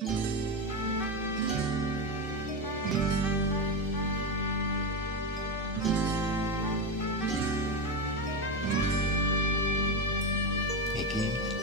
Megint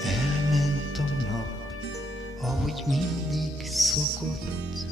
elment a nap, ahogy mindig szokott,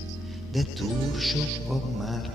de túl sok már,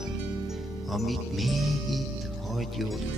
amit még itt hagyott,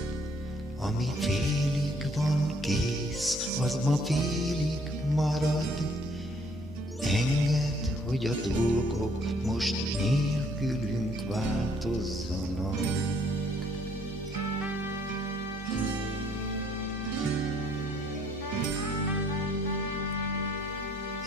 ami félig van kész, az ma félig marad. Enged, hogy a dolgok most nélkülünk változzanak.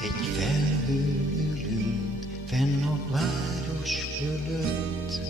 Egy felhő ülünk fenn a város fölött,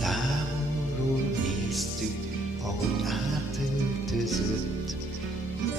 távolról néztük, ahogy átöltözött.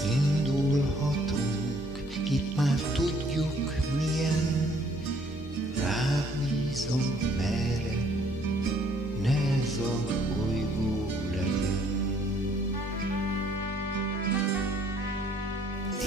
Indulhatunk, itt már tudjuk milyen,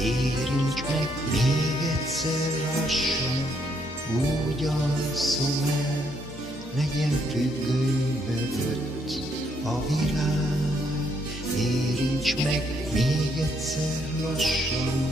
Érints meg még egyszer lassan, úgy alszom el, legyen függő mögött a világ. Érints meg még egyszer lassan,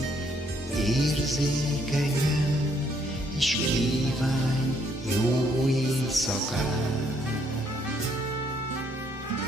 érzékenyen, és kívánj jó éjszakát.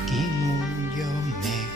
Ki mondja meg,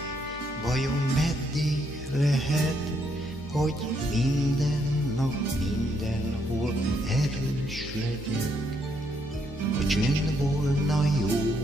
vajon meddig lehet, hogy minden nap mindenhol erős legyek? Ha csend volna jó,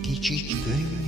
kicsit könnyebb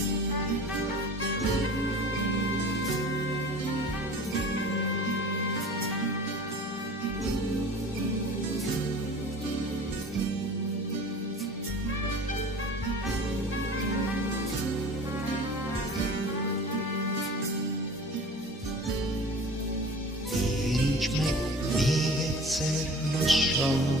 Meg még egyszer lassan,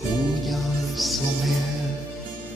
úgy alszom el,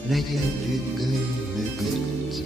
legyen függő mögött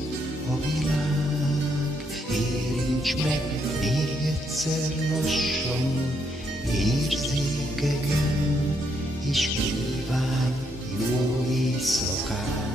a világ. Érints meg még egyszer lassan, érzékegen, és kívánj jó éjszakát.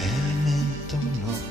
Elment a nap,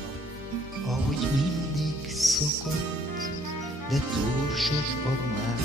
ahogy mindig szokott, de túl van már,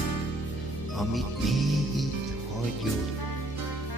amit még itt hagyott,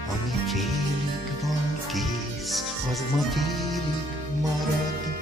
ami félig van kész, az ma félig marad.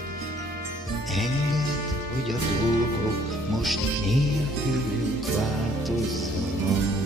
Engedd, hogy a dolgok most nélkülünk változzanak.